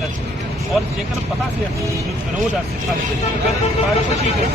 ਕੀਤਾ ਸੀ ਔਰ ਜੇਕਰ ਪਤਾ ਸੀ ਅਸੀਂ ਕਿ ਵਿਰੋਧ ਆ ਸਿੱਖਾਂ ਦੇ ਵਿੱਚ, ਫਿਰ ਪਾਰਟੀ ਠੀਕ ਹੈ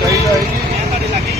ਚਾਹੀਦਾ ਹੈ ਕਿ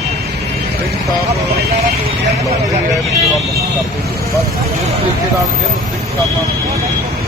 ਸਿੰਘ ਸਾਹਿਬ ਲਾਉਂਦੇ ਹੈ ਵੀ ਸੇਵਾ ਮੁਕਤ ਕਰਦੇ ਨੇ ਬਸ ਇਸ ਤਰੀਕੇ ਨਾਲ ਇਹਨੂੰ ਸਿੱਖ ਕਰਨਾ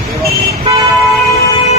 ਸੇਵਾ ਮੁਕਤ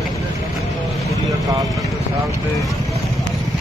ਸ੍ਰੀ ਅਕਾਲ ਤਖਤ ਸਾਹਿਬ ਦੇ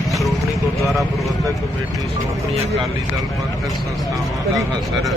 ਸ਼੍ਰੋਮਣੀ ਗੁਰਦੁਆਰਾ ਪ੍ਰਬੰਧਕ ਕਮੇਟੀ ਸ਼੍ਰੋਮਣੀ ਅਕਾਲੀ ਦਲ ਪੰਥਕ ਸੰਸਥਾਵਾਂ ਦਾ ਹਸਰ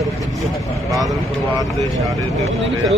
ਬਾਦਲ ਪਰਿਵਾਰ ਦੇ ਇਸ਼ਾਰੇ ਤੇ ਹੋ ਰਿਹਾ।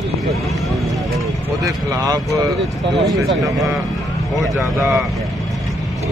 ਉਹਦੇ ਖਿਲਾਫ ਜੋ ਸਿਸਟਮ ਬਹੁਤ ਜ਼ਿਆਦਾ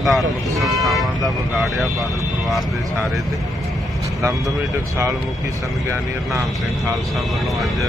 ਧਾਰਮਿਕ ਸੰਸਥਾਵਾਂ ਦਾ ਵਿਗਾੜਿਆ ਬਾਦਲ ਪਰਿਵਾਰ ਦੇ ਇਸ਼ਾਰੇ ਤੇ। ਦਮਦਮੀ ਟਕਸਾਲ ਮੁਖੀ ਸੰਤ ਗਿਆਨੀ ਹਰਨਾਮ ਸਿੰਘ ਖਾਲਸਾ ਵੱਲੋਂ ਅੱਜ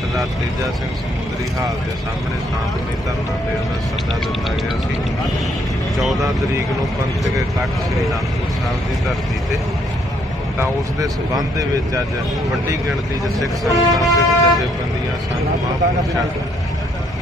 ਸਰਦਾਰ ਤੇਜਾ ਸਿੰਘ ਸਮੁੰਦਰੀ ਹਾਲ ਦੇ ਸਾਹਮਣੇ ਸ਼ਾਂਤਮਈ ਧਰਨਾ ਦੇਣ ਦਾ ਸੱਦਾ ਦਿੱਤਾ ਗਿਆ ਸੀ। 14 ਤਰੀਕ ਨੂੰ ਪੰਥਕ ਇਕੱਠ ਸ੍ਰੀ ਅਨੰਦਪੁਰ ਸਾਹਿਬ ਦੀ ਧਰਤੀ ਤੇ, ਤਾਂ ਉਸ ਦੇ ਸਬੰਧ ਦੇ ਵਿੱਚ ਅੱਜ ਵੱਡੀ ਗਿਣਤੀ 'ਚ ਸਿੱਖ ਸੰਗਤਾਂ, ਸਿੱਖ ਜਥੇਬੰਦੀਆਂ ਸੰਤ ਮਹਾਂਪੁਰਸ਼ਾਂ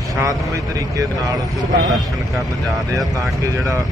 ਸ਼ਾਂਤਮਈ ਤਰੀਕੇ ਦੇ ਨਾਲ ਉੱਥੇ ਪ੍ਰਦਰਸ਼ਨ ਕਰਨ ਜਾ ਰਹੇ ਆ, ਤਾਂ ਕਿ ਜਿਹੜਾ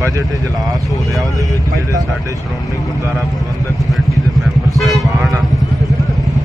ਬਜਟ ਇਜਲਾਸ ਹੋ ਰਿਹਾ, ਉਹਦੇ ਵਿੱਚ ਜਿਹੜੇ ਸਾਡੇ ਸ਼੍ਰੋਮਣੀ ਗੁਰਦੁਆਰਾ ਪ੍ਰਬੰਧਕ ਕਮੇਟੀ ਦੇ ਮੈਂਬਰ ਸਾਹਿਬਾਨ ਆ,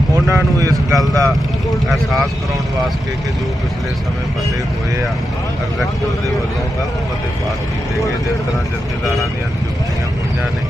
ਉਹਨਾਂ ਨੂੰ ਇਸ ਗੱਲ ਦਾ ਅਹਿਸਾਸ ਕਰਾਉਣ ਵਾਸਤੇ ਕਿ ਜੋ ਪਿਛਲੇ ਸਮੇਂ ਮਤੇ ਹੋਏ ਆ ਐਗਜ਼ੈਕਟਿਵ ਦੇ ਵੱਲੋਂ ਗਲਤ ਮਤੇ ਪਾਸ ਕੀਤੇ ਗਏ, ਜਿਸ ਤਰ੍ਹਾਂ ਜਥੇਦਾਰਾਂ ਦੀਆਂ ਨਿਯੁਕਤੀਆਂ ਹੋਈਆਂ ਨੇ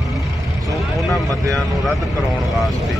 ਸੋ ਉਹਨਾਂ ਮਤਿਆਂ ਨੂੰ ਰੱਦ ਕਰਾਉਣ ਵਾਸਤੇ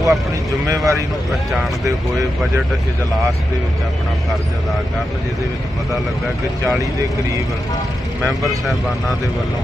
ਉਹ ਆਪਣੀ ਜ਼ਿੰਮੇਵਾਰੀ ਨੂੰ ਪਛਾਣਦੇ ਹੋਏ ਬਜਟ ਇਜਲਾਸ ਦੇ ਵਿੱਚ ਆਪਣਾ ਫਰਜ਼ ਅਦਾ ਕਰਨ, ਜਿਹਦੇ ਵਿੱਚ ਪਤਾ ਲੱਗਾ ਕਿ 40 ਦੇ ਕਰੀਬ ਮੈਂਬਰ ਸਾਹਿਬਾਨਾਂ ਦੇ ਵੱਲੋਂ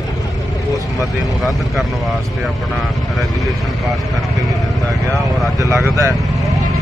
ਉਸ ਮਤੇ ਨੂੰ ਰੱਦ ਕਰਨ ਵਾਸਤੇ ਆਪਣਾ ਰੈਜ਼ੋਲੂਸ਼ਨ ਪਾਸ ਕਰਕੇ ਵੀ ਦਿੱਤਾ ਗਿਆ ਔਰ ਅੱਜ ਲੱਗਦਾ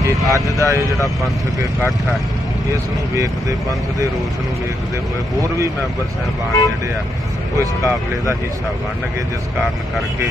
ਕਿ ਅੱਜ ਦਾ ਇਹ ਜਿਹੜਾ ਪੰਥਕ ਇਕੱਠ ਹੈ, ਇਸ ਨੂੰ ਵੇਖਦੇ, ਪੰਥ ਦੇ ਰੋਸ਼ ਨੂੰ ਵੇਖਦੇ ਹੋਏ ਹੋਰ ਵੀ ਮੈਂਬਰ ਸਾਹਿਬਾਨ ਜਿਹੜੇ ਆ, ਉਹ ਇਸ ਕਾਫਲੇ ਦਾ ਹਿੱਸਾ ਬਣਨਗੇ, ਜਿਸ ਕਾਰਨ ਕਰਕੇ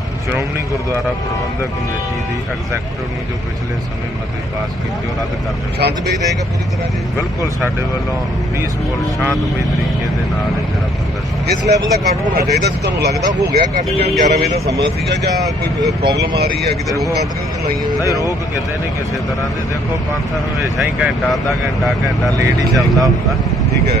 ਸ਼੍ਰੋਮਣੀ ਗੁਰਦੁਆਰਾ ਪ੍ਰਬੰਧਕ ਕਮੇਟੀ ਦੀ ਐਗਜ਼ੈਕਟਿਵ ਨੂੰ ਜੋ ਪਿਛਲੇ ਸਮੇਂ ਮਤੇ ਪਾਸ ਕੀਤੇ ਉਹ ਰੱਦ ਕਰ ਦਿੱਤੇ। ਸ਼ਾਂਤਮਈ ਰਹੇਗਾ ਪੂਰੀ ਤਰ੍ਹਾਂ ਜੀ? ਬਿਲਕੁਲ ਸਾਡੇ ਵੱਲੋਂ ਪੀਸਫੁਲ ਸ਼ਾਂਤਮਈ ਤਰੀਕੇ ਦੇ ਨਾਲ ਇਹ ਜਿਹੜਾ ਪ੍ਰਦਰਸ਼ਨ ਇਸ ਲੈਵਲ ਦਾ ਕੱਟ ਹੋਣਾ ਚਾਹੀਦਾ ਸੀ ਤੁਹਾਨੂੰ ਲੱਗਦਾ ਹੋ ਗਿਆ ਕੱਟ ਜਾਂ 11 ਵਜੇ ਦਾ ਸਮਾਂ ਸੀਗਾ ਜਾਂ ਕੋਈ ਪ੍ਰੋਬਲਮ ਆ ਰਹੀ ਹੈ ਕਿਤੇ ਰੋਕਾਂ ਤਾਂ ਨਹੀਂ ਲਾਈਆਂ ਨਹੀਂ ਰੋਕ ਕਿਤੇ ਨਹੀਂ ਕਿਸੇ ਤਰ੍ਹਾਂ ਦੀ। ਦੇਖੋ ਪੰਥ ਹਮੇਸ਼ਾ ਹੀ ਘੰਟਾ ਅੱਧਾ ਘੰਟਾ ਘੰਟਾ ਲੇਟ ਹੀ ਚੱਲਦਾ ਹੁੰਦਾ। ਠੀਕ ਹੈ।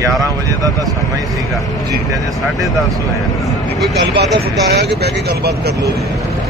11 ਵਜੇ ਦਾ ਤਾਂ ਸਮਾਂ ਹੀ ਸੀਗਾ। ਜੀ। ਤੇ ਅਜੇ 10:30 ਹੋਏ ਆ। ਜੀ ਕੋਈ ਗੱਲਬਾਤ ਦਾ ਸੱਦਾ ਆਇਆ ਕਿ ਬਹਿ ਕੇ ਗੱਲਬਾਤ ਕਰ ਲਓ ਜੀ?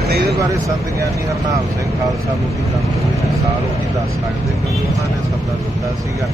ਤੇ ਇਹਦੇ ਬਾਰੇ ਸੰਤ ਗਿਆਨੀ ਹਰਨਾਮ ਸਿੰਘ ਖਾਲਸਾ ਮੁਖੀ ਜਨਮ ਸਾਲ ਉਹ ਹੀ ਦੱਸ ਸਕਦੇ ਕਿਉਂਕਿ ਉਹਨਾਂ ਨੇ ਸੱਦਾ ਦਿੱਤਾ ਸੀਗਾ।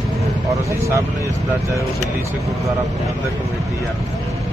ਔਰ ਅਸੀਂ ਸਭ ਨੇ ਇਸ ਦਾ, ਚਾਹੇ ਉਹ ਦਿੱਲੀ ਸਿੱਖ ਗੁਰਦੁਆਰਾ ਪ੍ਰਬੰਧਕ ਕਮੇਟੀ ਆ,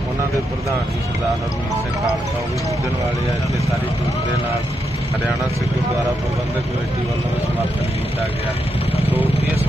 ਉਹਨਾਂ ਦੇ ਪ੍ਰਧਾਨ ਜੀ ਸਰਦਾਰ ਹਰਮੀਤ ਸਿੰਘ ਖਾਲਸਾ, ਉਹ ਵੀ ਪੁੱਜਣ ਵਾਲੇ ਆ ਇੱਥੇ ਸਾਰੀ ਟੀਮ ਦੇ ਨਾਲ। ਹਰਿਆਣਾ ਸਿੱਖ ਗੁਰਦੁਆਰਾ ਪ੍ਰਬੰਧਕ ਕਮੇਟੀ ਵੱਲੋਂ ਵੀ ਸਮਰਥਨ ਕੀਤਾ ਗਿਆ।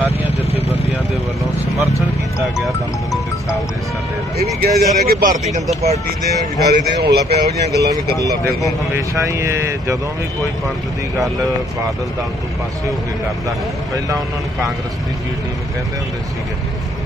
ਸਾਰੀਆਂ ਜਥੇਬੰਦੀਆਂ ਦੇ ਵੱਲੋਂ ਸਮਰਥਨ ਕੀਤਾ ਗਿਆ ਦਮਦਮੀ ਦੇ ਸਾਹਿਬ ਦੇ ਸੱਦੇ ਦਾ ਇਹ ਵੀ ਕਿਹਾ ਜਾ ਰਿਹਾ ਕਿ ਭਾਰਤੀ ਜਨਤਾ ਪਾਰਟੀ ਦੇ ਇਸ਼ਾਰੇ ਤੇ ਹੋਣ ਲੱਗ ਪਿਆ ਉਹ ਜਿਹੀਆਂ ਗੱਲਾਂ ਵੀ ਕਰਨ ਲੱਗ ਦੇਖੋ ਹਮੇਸ਼ਾ ਹੀ ਇਹ ਜਦੋਂ ਵੀ ਕੋਈ ਪੰਥ ਦੀ ਗੱਲ ਬਾਦਲ ਦਲ ਤੋਂ ਪਾਸੇ ਹੋ ਕੇ ਕਰਦਾ ਪਹਿਲਾਂ ਉਹਨਾਂ ਨੂੰ ਕਾਂਗਰਸ ਦੀ ਬੀ ਟੀਮ ਕਹਿੰਦੇ ਹੁੰਦੇ ਸੀਗੇ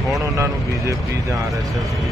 ਹੁਣ ਉਹਨਾਂ ਨੂੰ ਬੀਜੇਪੀ ਜਾਂ ਆਰਐਸਐਸ ਦੀ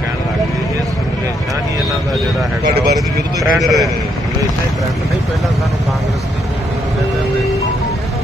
ਕਹਿਣ ਲੱਗ ਗਏ ਇਸ ਹਮੇਸ਼ਾ ਹੀ ਇਹਨਾਂ ਦਾ ਜਿਹੜਾ ਹੈਗਾ ਤੁਹਾਡੇ ਬਾਰੇ ਤਾਂ ਸ਼ੁਰੂ ਤੋਂ ਹੀ ਕਹਿੰਦੇ ਰਹੇ। ਨੇ। ਹਮੇਸ਼ਾ ਹੀ ਟ੍ਰੈਂਡ ਨਹੀਂ ਪਹਿਲਾਂ ਸਾਨੂੰ ਕਾਂਗਰਸ ਦੀ B team ਕਹਿੰਦੇ ਹੁੰਦੇ।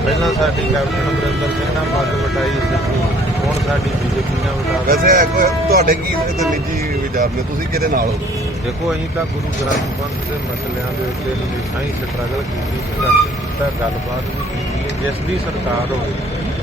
ਪਹਿਲਾਂ ਸਾਡੀ ਕੈਪਟਨ ਅਮਰਿੰਦਰ ਸਿੰਘ ਨਾਲ ਪੱਗ ਵਟਾਈ ਸੀ ਹੁਣ ਸਾਡੀ ਬੀਜੇਪੀ ਨਾਲ ਵਟਾ ਵੈਸੇ ਇੱਕ ਤੁਹਾਡੇ ਕੀ ਇਹਦੇ ਨਿੱਜੀ ਵਿਚਾਰ ਨੇ ਤੁਸੀਂ ਕਿਹਦੇ ਨਾਲ ਹੋ? ਦੇਖੋ ਅਸੀਂ ਤਾਂ ਗੁਰੂ ਗ੍ਰੰਥ ਪੰਥ ਦੇ ਮਸਲਿਆਂ ਦੇ ਉੱਤੇ ਹਮੇਸ਼ਾ ਹੀ ਸਟਰਗਲ ਕੀਤੀ ਸੰਘਰਸ਼ ਕੀਤਾ ਗੱਲਬਾਤ ਵੀ ਕੀਤੀ ਹੈ। ਜਿਸ ਦੀ ਸਰਕਾਰ ਹੋਵੇ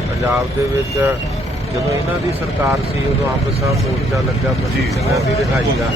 ਪੰਜਾਬ ਦੇ ਵਿੱਚ ਜਦੋਂ ਇਹਨਾਂ ਦੀ ਸਰਕਾਰ ਸੀ ਉਦੋਂ ਅੰਬ ਸਾਹਿਬ ਮੋਰਚਾ ਲੱਗਾ ਬਲਜੀਤ ਸਿੰਘਾਂ ਦੀ ਰਿਹਾਈ ਦਾ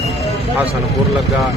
ਹਸਨਪੁਰ ਲੱਗਾ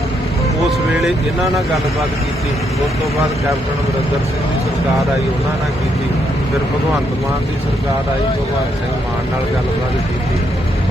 ਉਸ ਵੇਲੇ ਇਹਨਾਂ ਨਾਲ ਗੱਲਬਾਤ ਕੀਤੀ। ਉਸ ਤੋਂ ਬਾਅਦ ਕੈਪਟਨ ਅਮਰਿੰਦਰ ਸਿੰਘ ਦੀ ਸਰਕਾਰ ਆਈ ਉਹਨਾਂ ਨਾਲ ਕੀਤੀ। ਫਿਰ ਭਗਵੰਤ ਮਾਨ ਦੀ ਸਰਕਾਰ ਆਈ ਭਗਵੰਤ ਸਿੰਘ ਮਾਨ ਨਾਲ ਗੱਲਬਾਤ ਕੀਤੀ।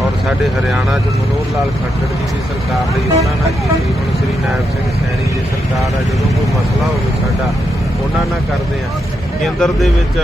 ਔਰ ਸਾਡੇ ਹਰਿਆਣਾ 'ਚ ਮਨੋਹਰ ਲਾਲ ਖੱਟੜ ਜੀ ਦੀ ਸਰਕਾਰ ਲਈ ਉਹਨਾਂ ਨਾਲ ਕੀਤੀ। ਹੁਣ ਸ੍ਰੀ ਨਾਇਬ ਸਿੰਘ ਸੈਣੀ ਦੀ ਸਰਕਾਰ ਆ ਜਦੋਂ ਕੋਈ ਮਸਲਾ ਹੋਵੇ ਸਾਡਾ ਉਹਨਾਂ ਨਾਲ ਕਰਦੇ ਆ। ਕੇਂਦਰ ਦੇ ਵਿੱਚ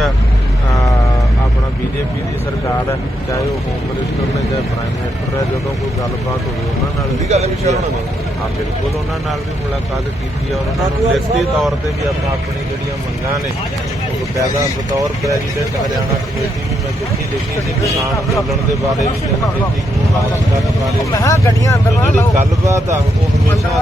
ਆਪਣਾ ਬੀਜੇਪੀ ਦੀ ਸਰਕਾਰ ਹੈ ਚਾਹੇ ਉਹ ਹੋਮ ਮਿਨਿਸਟਰ ਨੇ ਚਾਹੇ ਪ੍ਰਾਈਮ ਮਿਨਿਸਟਰ ਹੈ ਜਦੋਂ ਕੋਈ ਗੱਲਬਾਤ ਹੋਵੇ ਉਹਨਾਂ ਨਾਲ ਵੀ ਗੱਲ ਹੈ ਹਾਂ ਬਿਲਕੁਲ ਉਹਨਾਂ ਨਾਲ ਵੀ ਮੁਲਾਕਾਤ ਕੀਤੀ ਔਰ ਉਹਨਾਂ ਨੂੰ ਲਿਖਤੀ ਤੌਰ ਤੇ ਵੀ ਆਪਾਂ ਆਪਣੀ ਜਿਹੜੀਆਂ ਮੰਗਾਂ ਨੇ ਉਹ ਬਕਾਇਦਾ ਬਤੌਰ ਪ੍ਰੈਜ਼ੀਡੈਂਟ ਹਰਿਆਣਾ ਕਮੇਟੀ ਨੂੰ ਮੈਂ ਚਿੱਠੀ ਲਿਖੀ ਸੀ ਕਿਸਾਨ ਅੰਦੋਲਨ ਦੇ ਬਾਰੇ ਵੀ ਜਨਖੇਤੀ ਨੂੰ ਵਾਪਸ ਕਰਨ ਬਾਰੇ ਵੀ। ਹਾਂ ਗੱਡੀਆਂ ਅੰਦਰ ਨਾ ਜਿਹੜੀ ਗੱਲਬਾਤ ਆ ਉਹ ਹਮੇਸ਼ਾ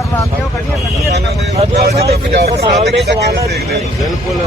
ਅਸੀਂ ਸਭ ਦੇ ਪੰਜਾਬ ਸਰਕਾਰ ਬਿਲਕੁਲ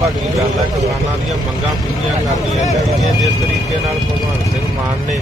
ਭਾਗੀ ਗੱਲ ਹੈ ਕਿਸਾਨਾਂ ਦੀਆਂ ਮੰਗਾਂ ਪੂਰੀਆਂ ਕਰਨੀਆਂ ਚਾਹੀਦੀਆਂ ਜਿਸ ਤਰੀਕੇ ਨਾਲ ਭਗਵੰਤ ਸਿੰਘ ਮਾਨ ਨੇ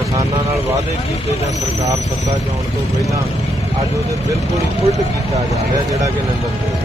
ਕਿਸਾਨਾਂ ਨਾਲ ਵਾਅਦੇ ਕੀਤੇ ਜਾਂ ਸਰਕਾਰ ਸੱਤਾ 'ਚ ਆਉਣ ਤੋਂ ਪਹਿਲਾਂ ਅੱਜ ਉਹਦੇ ਬਿਲਕੁਲ ਉਲਟ ਕੀਤਾ ਜਾ ਰਿਹਾ ਜਿਹੜਾ ਕਿ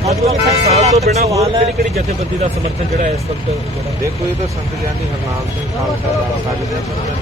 ਕੱਲ੍ਹ ਸਾਲ ਤੋਂ ਬਿਨਾ ਹੋਰ ਕਿਹੜੀ ਕਿਹੜੀ ਜਥੇਬੰਦੀ ਦਾ ਸਮਰਥਨ ਜਿਹੜਾ ਇਸ ਵਕਤ ਦੇਖੋ ਇਹ ਤਾਂ ਸੰਤ ਗਿਆਨੀ ਹਰਨਾਮ ਸਿੰਘ ਖਾਲਸਾ ਦਾ ਸਾਡੇ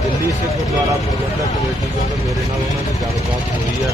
ਦਿੱਲੀ ਸਿੱਖ ਗੁਰਦੁਆਰਾ ਪ੍ਰਬੰਧਕ ਕਮੇਟੀ ਤੋਂ ਮੇਰੇ ਨਾਲ ਉਹਨਾਂ ਦੀ ਗੱਲਬਾਤ ਹੋਈ ਹੈ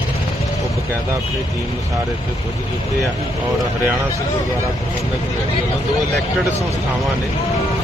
ਉਹ ਬਕਾਇਦਾ ਆਪਣੀ ਟੀਮ ਅਨੁਸਾਰ ਇੱਥੇ ਪੁੱਜ ਚੁੱਕੇ ਆ ਔਰ ਹਰਿਆਣਾ ਸਿੱਖ ਗੁਰਦੁਆਰਾ ਪ੍ਰਬੰਧਕ ਕਮੇਟੀ ਵੱਲੋਂ ਦੋ ਇਲੈਕਟਡ ਸੰਸਥਾਵਾਂ ਨੇ।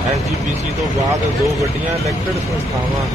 ਐਸਜੀਪੀਸੀ ਤੋਂ ਬਾਅਦ ਦੋ ਵੱਡੀਆਂ ਇਲੈਕਟਡ ਸੰਸਥਾਵਾਂ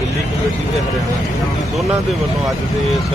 ਦਿੱਲੀ ਕਮੇਟੀ ਤੇ ਹਰਿਆਣਾ ਕਮੇਟੀ ਦੋਨਾਂ ਦੇ ਵੱਲੋਂ ਅੱਜ ਦੇ ਇਸ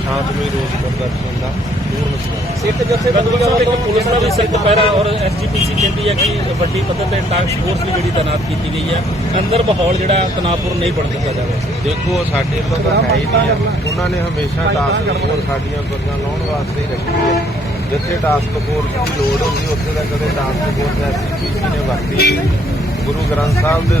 ਸ਼ਾਂਤਮਈ ਰੋਸ ਪ੍ਰਦਰਸ਼ਨ ਦਾ ਪੂਰਨ ਸਵਾਗਤ। ਸਿੱਖ ਜਥੇਬੰਦੀਆਂ ਵੱਲੋਂ ਇੱਕ ਪੁਲਿਸ ਦਾ ਵੀ ਸਖਤ ਪਹਿਰਾ ਔਰ ਐਸਜੀਪੀਸੀ ਕਹਿੰਦੀ ਹੈ ਕਿ ਵੱਡੀ ਪੱਧਰ ਤੇ ਟਾਸਕ ਫੋਰਸ ਵੀ ਜਿਹੜੀ ਤਾਇਨਾਤ ਕੀਤੀ ਗਈ ਹੈ ਅੰਦਰ ਮਾਹੌਲ ਜਿਹੜਾ ਤਣਾਅਪੂਰਨ ਨਹੀਂ ਬਣ ਦਿੱਤਾ ਜਾਵੇ। ਦੇਖੋ ਸਾਡੇ ਤੋਂ ਤਾਂ ਹੈ ਹੀ ਨਹੀਂ ਆ। ਉਹਨਾਂ ਨੇ ਹਮੇਸ਼ਾ ਟਾਸਕ ਫੋਰਸ ਸਾਡੀਆਂ ਗੱਲਾਂ ਲਾਉਣ ਵਾਸਤੇ ਹੀ ਰੱਖੀ ਹੈ। ਜਿੱਥੇ ਟਾਸਕ ਫੋਰਸ ਦੀ ਲੋੜ ਹੁੰਦੀ ਉੱਥੇ ਤਾਂ ਕਦੇ ਟਾਸਕ ਫੋਰਸ ਐਸਪੀਸੀ ਨੇ ਵਰਤੀ ਨਹੀਂ। ਗੁਰੂ ਗ੍ਰੰਥ ਸਾਹਿਬ ਦੇ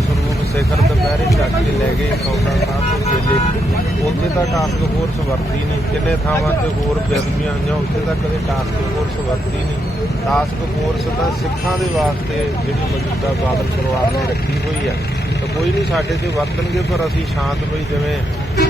ਸਰੂਪ ਸਿਖਰ ਦੁਪਹਿਰੇ ਚੱਕ ਕੇ ਲੈ ਗਏ ਸੌਦਾ ਸਾਹਿਬ ਦੇ ਚੇਲੇ ਉੱਥੇ ਤਾਂ ਟਾਸਕ ਫੋਰਸ ਵਰਤੀ ਨਹੀਂ, ਕਿੰਨੇ ਥਾਵਾਂ ਤੇ ਹੋਰ ਬੇਰਮੀਆਂ ਆਈਆਂ, ਉੱਥੇ ਤਾਂ ਕਦੇ ਟਾਸਕ ਫੋਰਸ ਵਰਤੀ ਨਹੀਂ। ਟਾਸਕ ਫੋਰਸ ਤਾਂ ਸਿੱਖਾਂ ਦੇ ਵਾਸਤੇ ਜਿਹੜੀ ਮੌਜੂਦਾ ਬਾਦਲ ਸਰਕਾਰ ਨੇ ਰੱਖੀ ਹੋਈ ਹੈ ਤਾਂ ਕੋਈ ਨਹੀਂ, ਸਾਡੇ ਤੇ ਵਰਤਣਗੇ, ਪਰ ਅਸੀਂ ਸ਼ਾਂਤਮਈ ਜਿਵੇਂ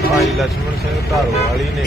ਭਾਈ ਲక్ష్మణ ਸਿੰਘ ਧਾਰੋਵਾਲੀ ਨੇ।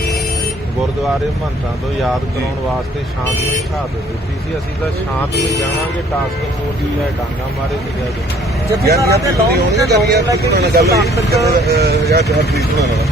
ਗੁਰਦੁਆਰੇ ਮਹੰਤਾਂ ਤੋਂ ਯਾਦ ਕਰਾਉਣ ਵਾਸਤੇ ਸ਼ਾਂਤਮਈ ਸ਼ਹਾਦਤ ਦਿੱਤੀ ਸੀ। ਅਸੀਂ ਤਾਂ ਸ਼ਾਂਤਮਈ ਜਾਵਾਂਗੇ ਟਾਸਕ ਫੋਰਸ ਦੀ ਲੈ ਡਾਂਗਾ ਮਾਰੇ ਤੇ ਜਾ ਕੇ ਯਾਰ ਯਾਰ ਤੁਸੀਂ ਹੋਣਗੇ ਗੱਲੀਆਂ ਤੁਸੀਂ ਨਾਲ ਗੱਲ ਹੋਈ ਯਾਰ ਹਰਪ੍ਰੀਤ ਸਿੰਘ ਨਾਲ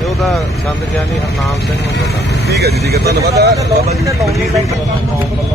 ਤੇ ਉਹਦਾ ਸੰਤ ਗਿਆਨੀ ਹਰਨਾਮ ਸਿੰਘ ਨੂੰ ਪਤਾ। ਠੀਕ ਹੈ ਜੀ ਠੀਕ ਹੈ ਧੰਨਵਾਦ।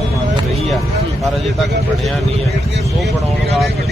ਮੰਗ ਰਹੀ ਆ ਪਰ ਅਜੇ ਤੱਕ ਬਣਿਆ ਨਹੀਂ ਹੈ। ਉਹ ਬਣਾਉਣ ਵਾਸਤੇ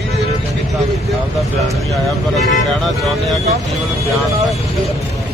ਸਾਹਿਬ ਦਾ ਬਿਆਨ ਵੀ ਆਇਆ ਪਰ ਅਸੀਂ ਕਹਿਣਾ ਚਾਹੁੰਦੇ ਆ ਕਿ ਕੇਵਲ ਬਿਆਨ ਤੱਕ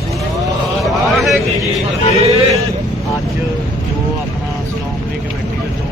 ਅੱਜ ਜੋ ਆਪਣਾ ਸ਼੍ਰੋਮਣੀ ਕਮੇਟੀ ਵੱਲੋਂ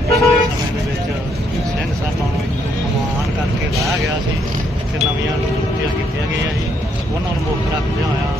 ਪਿਛਲੇ ਸਮੇਂ ਦੇ ਵਿੱਚ ਸਿੰਘ ਸਾਹਿਬਾਂ ਨੂੰ ਅਪਮਾਨ ਕਰਕੇ ਲਾਇਆ ਗਿਆ ਸੀ ਤੇ ਨਵੀਆਂ ਨਿਯੁਕਤੀਆਂ ਕੀਤੀਆਂ ਗਈਆਂ ਸੀ ਉਹਨਾਂ ਨੂੰ ਮੁੱਖ ਰੱਖਦਿਆਂ ਹੋਇਆ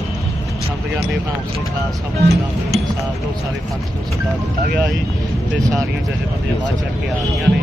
ਸੰਤ ਗਿਆਨੀ ਨਾਮ ਸਿੰਘ ਖਾਲਸਾ ਮੁਖੀ ਦਾ ਸਾਲ ਤੋਂ ਸਾਰੇ ਪੰਥ ਨੂੰ ਸੱਦਾ ਦਿੱਤਾ ਗਿਆ ਸੀ ਤੇ ਸਾਰੀਆਂ ਜਥੇਬੰਦੀਆਂ ਬਾਅਦ ਚੜ ਕੇ ਆ ਰਹੀਆਂ ਨੇ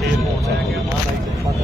ਤੇ ਵੋਟ ਲੈ ਕੇ ਮਹਾਰਾਜ ਦੇ ਪਦ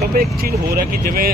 ਬਾਬਾ, ਇੱਕ ਚੀਜ਼ ਹੋਰ ਹੈ ਕਿ ਜਿਵੇਂ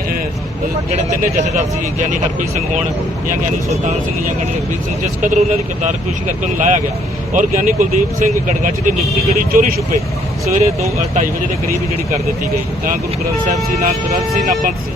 ਜਿਹੜੇ ਤਿੰਨੇ ਜਥੇਦਾਰ ਸੀ ਗਿਆਨੀ ਹਰਪ੍ਰੀਤ ਸਿੰਘ ਹੋਣ ਜਾਂ ਗਿਆਨੀ ਸੁਲਤਾਨ ਸਿੰਘ, ਜਾਂ ਗਿਆਨੀ ਹਰਪ੍ਰੀਤ ਸਿੰਘ, ਜਿਸ ਕਦਰ ਉਹਨਾਂ ਦੀ ਕਿਰਦਾਰ ਖੁਸ਼ੀ ਕਰਕੇ ਉਹਨੂੰ ਲਾਇਆ ਗਿਆ। ਔਰ ਗਿਆਨੀ ਕੁਲਦੀਪ ਸਿੰਘ ਗੜਗੱਜ ਦੀ ਨਿਯੁਕਤੀ ਜਿਹੜੀ ਚੋਰੀ ਛੁਪੇ, ਸਵੇਰੇ 2:30 ਵਜੇ ਦੇ ਕਰੀਬ ਜਿਹੜੀ ਕਰ ਦਿੱਤੀ ਗਈ। ਨਾ ਗੁਰੂ ਗ੍ਰੰਥ ਸਾਹਿਬ ਸੀ, ਨਾ ਗ੍ਰੰਥ ਸੀ, ਨਾ ਪੰਥ ਸੀ।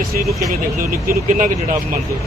ਇਸ ਚੀਜ਼ ਨੂੰ ਕਿਵੇਂ ਦੇਖਦੇ ਹੋ? ਨਿਯੁਕਤੀ ਨੂੰ ਕਿੰਨਾ ਕੁ ਜਿਹੜਾ ਮੰਨਦੇ ਹੋ?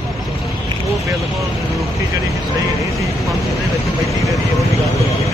ਉਹ ਬਿਲਕੁਲ ਨਿਯੁਕਤੀ ਜਿਹੜੀ ਸਹੀ ਨਹੀਂ ਸੀ। ਪੰਥ ਦੇ ਵਿੱਚ ਪਹਿਲੀ ਵਾਰੀ ਇਹੋ ਜਿਹੀ ਗੱਲ ਹੋਈ।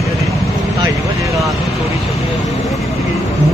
2:30 ਵਜੇ ਰਾਤ ਨੂੰ ਚੋਰੀ ਛੱਡੀ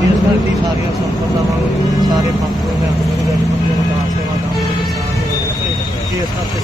ਇਸ ਕਰਕੇ ਸਾਰੀਆਂ ਸੰਪਰਦਾਵਾਂ ਨੂੰ ਸਾਰੇ ਪੰਥ ਦੇ ਮੈਂਬਰਾਂ ਦੇ ਵਿੱਚ ਦਾ ਸੇਵਾ ਦਾ ਉਹ ਸਾਥ ਹੋ ਰਿਹਾ ਕਿ ਇਸ ਹੱਥ ਤੇ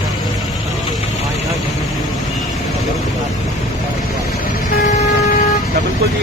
ਆਇਆ ਤਾਂ ਬਿਲਕੁਲ ਜੀ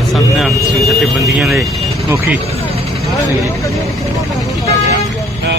ਇਸ ਸੰਨਿਆਨ ਸਿੰਘ ਜਥੇਬੰਦੀਆਂ ਦੇ ਮੁਖੀ।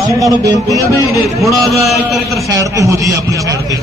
ਸਿੰਘਾਂ ਨੂੰ ਬੇਨਤੀ ਹੈ ਵੀ ਥੋੜਾ ਜਿਹਾ ਇੱਧਰ ਇੱਧਰ ਸਾਈਡ ਤੇ ਹੋ ਜੀ ਆਪਣੀ ਸਾਈਡ ਤੇ।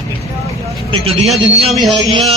ਤੇ ਗੱਡੀਆਂ ਜਿੰਨੀਆਂ ਵੀ ਹੈਗੀਆਂ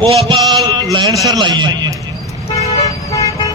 ਉਹ ਆਪਾਂ ਲਾਈਨ ਸਿਰ ਲਾਈਏ।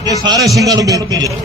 ਇਹ ਸਾਰੇ ਸਿੰਘਾਂ ਨੂੰ ਬੇਨਤੀ ਹੈ।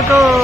go.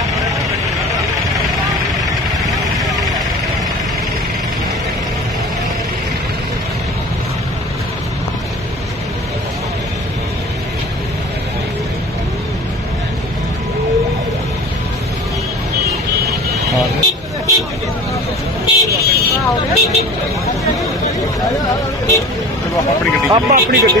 ਆਪਣੀ ਗੱਡੀ ਆਪਾਂ ਆਪਣੀ ਗੱਡੀ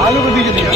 ਆਲੂ ਗੱਡੀ ਜਿੱਦੀ ਆ।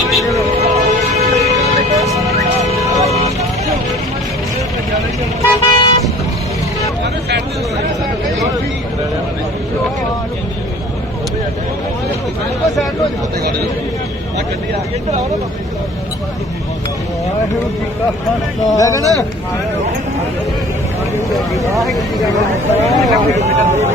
ਲੈ ਲੈ ਲੈ